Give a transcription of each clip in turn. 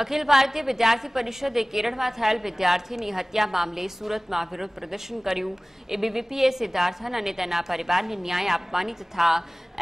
અખિલ ભારતીય વિદ્યાર્થી પરિષદે કેરળમાં થયેલ વિદ્યાર્થીની હત્યા મામલે સુરતમાં વિરોધ પ્રદર્શન કર્યું. એ એબીવીપીએ સિદ્ધાર્થન અને તેના પરિવારને ન્યાય આપવાની તથા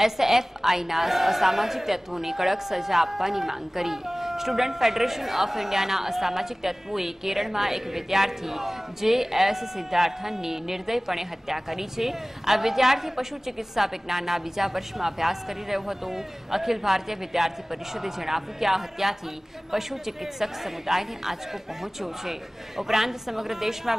એસએફઆઈના અસામાજિક તત્વોને કડક સજા આપવાની માંગ કરી. સ્ટુડન્ટ ફેડરેશન ઓફ ઇન્ડિયાના અસામાજિક તત્વોએ કેરળમાં એક વિદ્યાર્થી જે એસ સિદ્ધાર્થનની નિર્દયપણે હત્યા કરી છે. આ વિદ્યાર્થી પશુ ચિકિત્સા વિજ્ઞાનના બીજા વર્ષમાં અભ્યાસ કરી રહ્યો હતો. અખિલ ભારતીય વિદ્યાર્થી પરિષદે જણાવ્યું કે આ હત્યાથી પશુ ચિકિત્સક સમુદાયને આંચકો પહોંચ્યો છે. ઉપરાંત સમગ્ર દેશમાં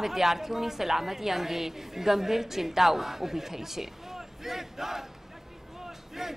વિદ્યાર્થીઓની સલામતી અંગે ગંભીર ચિંતાઓ ઊભી થઈ છે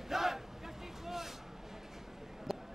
નો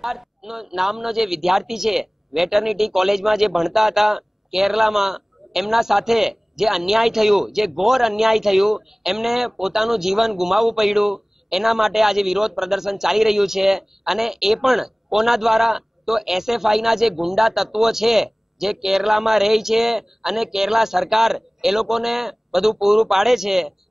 નામનો જે વિદ્યાર્થી છે, વેટરનિટી કોલેજમાં જે ભણતા હતા કેરલામાં, એમના સાથે જે અન્યાય થયું, જે ઘોર અન્યાય થયું, એમને પોતાનું જીવન ગુમાવવું પડ્યું. એના માટે આજે વિરોધ પ્રદર્શન ચાલી રહ્યું છે અને એ પણ કોના દ્વારા? તો એસએફઆઈ ના જે ગુંડા તત્વો છે, જે કેરલામાં રહે છે અને કેરલા સરકાર એ લોકોને બધું પૂરું પાડે છે,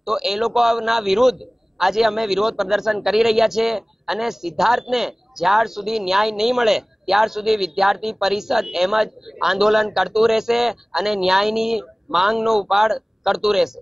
તો એ લોકોના વિરુદ્ધ આજે અમે વિરોધ પ્રદર્શન કરી રહ્યા છે અને સિદ્ધાર્થને જ્યાર સુધી ન્યાય નહીં મળે, ત્યાર સુધી વિદ્યાર્થી પરિષદ એમ જ આંદોલન કરતું રહેશે અને ન્યાયની માંગનો ઉપાડ કરતું રહેશે.